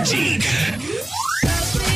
Magic.